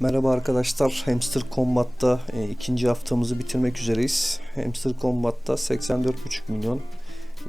Merhaba arkadaşlar. Hamster Combat'ta e, ikinci haftamızı bitirmek üzereyiz. Hamster Combat'ta 84,5 milyon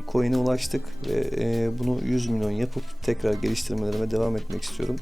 coin'e ulaştık ve e, bunu 100 milyon yapıp tekrar geliştirmelerime devam etmek istiyorum.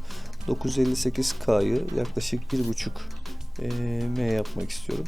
958K'yı yaklaşık 1.5 e, M yapmak istiyorum.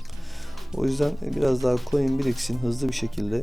O yüzden biraz daha coin biriksin hızlı bir şekilde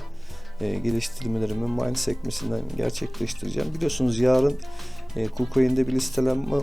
e, geliştirmelerimi mine sekmesinden gerçekleştireceğim. Biliyorsunuz yarın e, KuCoin'de bir listelenme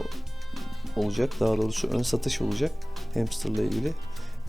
olacak. Daha doğrusu ön satış olacak hamsterla ilgili.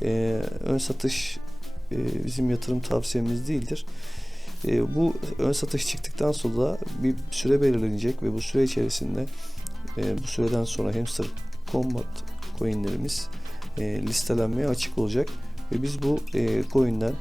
Ee, ön satış e, bizim yatırım tavsiyemiz değildir. E, bu ön satış çıktıktan sonra bir süre belirlenecek ve bu süre içerisinde e, bu süreden sonra hamster combat coinlerimiz e, listelenmeye açık olacak ve biz bu e, coin'den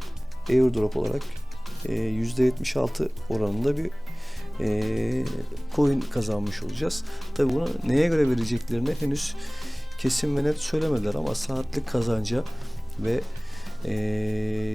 airdrop olarak e, %76 oranında bir e, coin kazanmış olacağız. Tabi bunu neye göre vereceklerini henüz kesin ve net söylemediler ama saatlik kazanca ve e,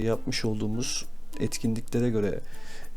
yapmış olduğumuz etkinliklere göre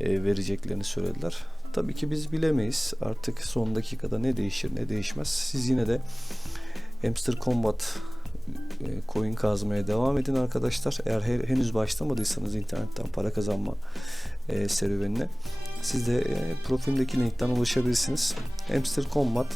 e, vereceklerini söylediler. Tabii ki biz bilemeyiz. Artık son dakikada ne değişir ne değişmez. Siz yine de Hamster Combat e, coin kazmaya devam edin arkadaşlar. Eğer he- henüz başlamadıysanız internetten para kazanma e, serüvenine siz de e, profilimdeki linkten ulaşabilirsiniz. Hamster Combat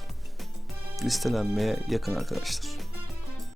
listelenmeye yakın arkadaşlar.